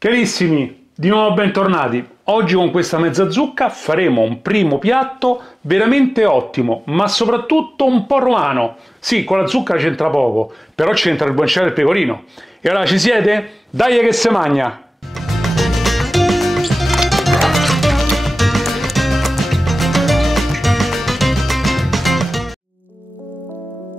Carissimi, di nuovo bentornati. Oggi con questa mezza zucca faremo un primo piatto veramente ottimo, ma soprattutto un po' romano. Sì, con la zucca c'entra poco, però c'entra il guanciale e il pecorino. E allora ci siete? Dai che se magna!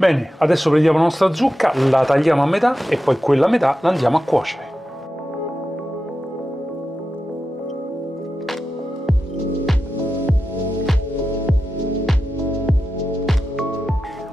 Bene, adesso prendiamo la nostra zucca, la tagliamo a metà e poi quella metà la andiamo a cuocere.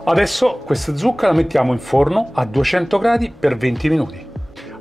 Adesso questa zucca la mettiamo in forno a 200 gradi per 20 minuti.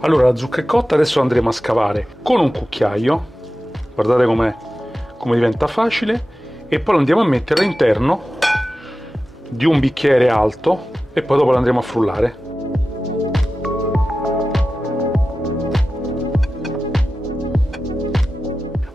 Allora la zucca è cotta, adesso andremo a scavare con un cucchiaio, guardate come diventa facile, e poi lo andiamo a mettere all'interno di un bicchiere alto e poi dopo lo andremo a frullare.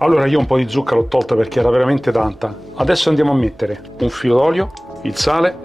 Allora io un po' di zucca l'ho tolta perché era veramente tanta. Adesso andiamo a mettere un filo d'olio, il sale,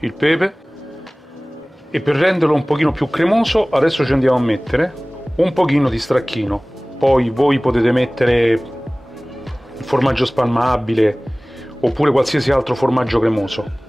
il pepe e per renderlo un pochino più cremoso adesso ci andiamo a mettere un pochino di stracchino. Poi voi potete mettere il formaggio spalmabile oppure qualsiasi altro formaggio cremoso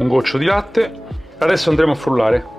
un goccio di latte. Adesso andremo a frullare.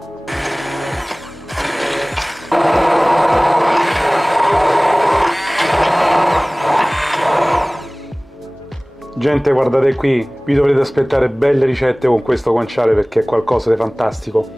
Gente guardate qui. Vi dovrete aspettare belle ricette con questo guanciale perché è qualcosa di fantastico.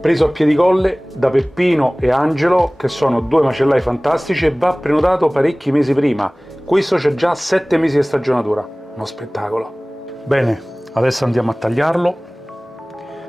Preso a piedi colle da Peppino e Angelo che sono due macellai fantastici e va prenotato parecchi mesi prima. Questo c'è già 7 mesi di stagionatura. Uno spettacolo. Bene adesso andiamo a tagliarlo.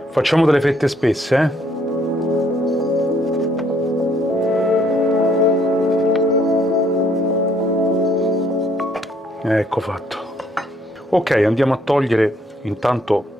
Facciamo delle fette spesse eh? ecco fatto. Ok andiamo a togliere intanto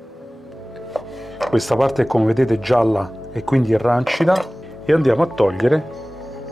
questa parte come vedete gialla e quindi rancida e andiamo a togliere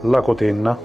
la cotenna.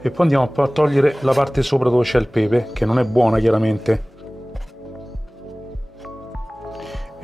E poi andiamo a togliere la parte sopra dove c'è il pepe che non è buona chiaramente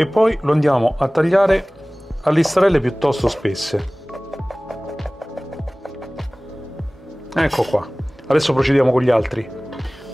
e poi lo andiamo a tagliare a listarelle piuttosto spesse. Ecco qua. Adesso procediamo con gli altri.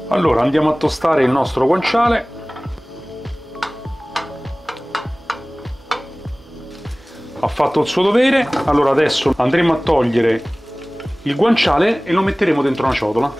Allora andiamo a tostare il nostro guanciale. Ha fatto il suo dovere. Allora adesso andremo a togliere il guanciale e lo metteremo dentro una ciotola.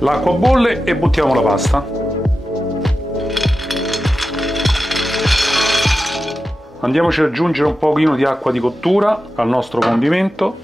L'acqua bolle e buttiamo la pasta andiamoci ad aggiungere un pochino di acqua di cottura al nostro condimento.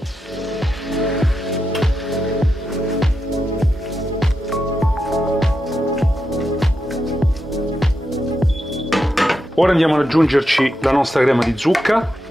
Ora andiamo ad aggiungerci la nostra crema di zucca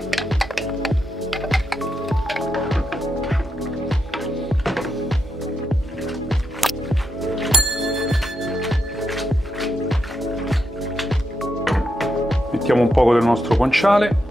mettiamo un poco del nostro guanciale.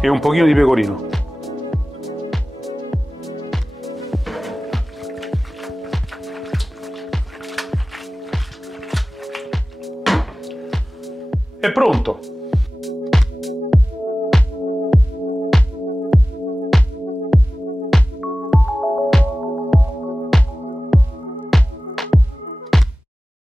E un pochino di pecorino. È pronto